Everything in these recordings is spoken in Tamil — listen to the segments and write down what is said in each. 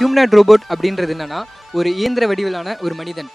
ஹியூமனாய்ட் ரோபோட் அப்படின்றது என்னன்னா ஒரு இயந்திர வடிவிலான ஒரு மனிதன்.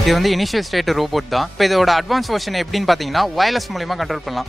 இது வந்து இனிஷியல் ஸ்டேட் ரோபோட் தான். இப்போ இதோட அட்வான்ஸ் வெர்ஷன் எப்படின்னு பார்த்தீங்கன்னா வயர்லெஸ் மூலியமா கண்ட்ரோல் பண்ணலாம்.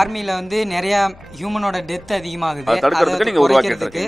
ஆர்மியில் வந்து நிறையா ஹியூமனோட டெத் அதிகமாகுது. தடுக்கிறதுக்கு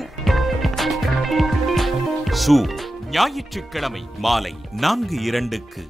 ஞாயிற்றுக்கிழமை மாலை நான்கு இரண்டுக்கு.